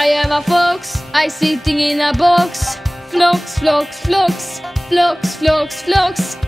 I am a fox, I sitting in a box. Flocks, flocks, flocks, flocks, flocks, flocks.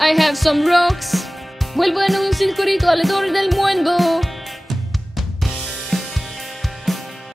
I have some rocks. Vuelvo en un circuito alrededor del mundo.